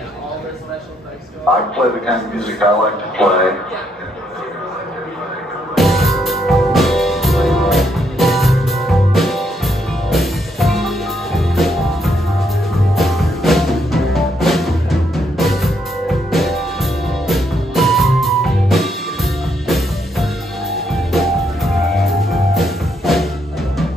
I play the kind of music I like to play.